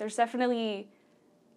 there's definitely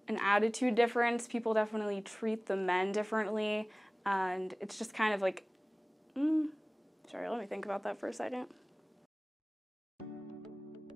an attitude difference. People definitely treat the men differently, and it's just kind of like, mm, sorry, let me think about that for a second.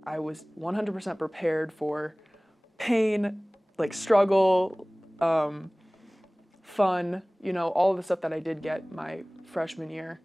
I was 100% prepared for pain, like struggle, um, fun, you know, all of the stuff that I did get my freshman year.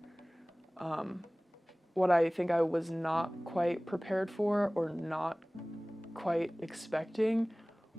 Um, what I think I was not quite prepared for or not quite expecting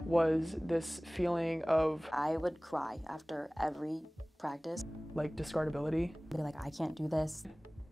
was this feeling of I would cry after every practice. like discardability. Be like, I can't do this.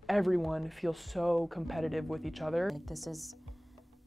Everyone feels so competitive with each other Like this is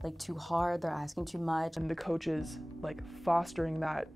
like too hard. They're asking too much. and the coaches like fostering that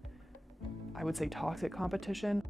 I would say toxic competition.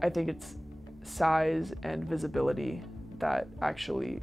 I think it's size and visibility that actually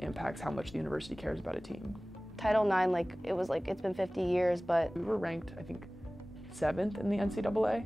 impacts how much the university cares about a team. Title IX, like it was like it's been 50 years, but We were ranked, I think, seventh in the NCAA,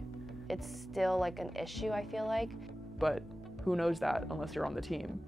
it's still like an issue. I feel like. but who knows that unless you're on the team,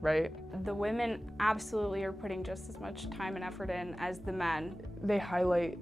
right? The women absolutely are putting just as much time and effort in as the men. They highlight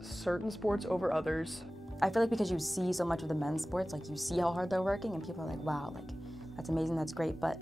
certain sports over others. I feel like because you see so much of the men's sports, like you see how hard they're working, and people are like, wow, like that's amazing, that's great. But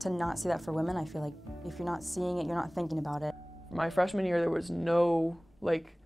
to not see that for women, I feel like if you're not seeing it, you're not thinking about it. My freshman year, there was no like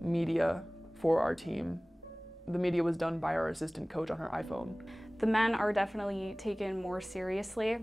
media for our team. The media was done by our assistant coach on her iPhone. The men are definitely taken more seriously.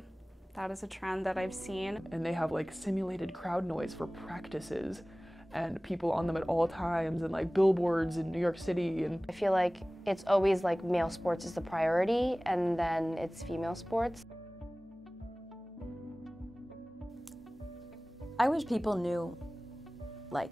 That is a trend that I've seen. and they have like simulated crowd noise for practices and people on them at all times and like billboards in New York City and I feel like it's always like male sports is the priority, and then it's female sports. I wish people knew, like,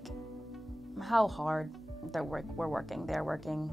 how hard they're work, we're working. They're working,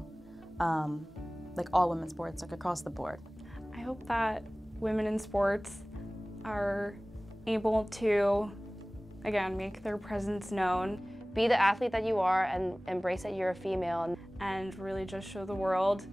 um, like all women's sports, like across the board. I hope that women in sports are able to, again, make their presence known Be the athlete that you are, and embrace that you're a female. And and really just show the world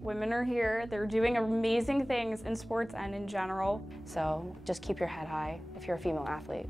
women are here. They're doing amazing things in sports and in general. so just keep your head high if you're a female athlete.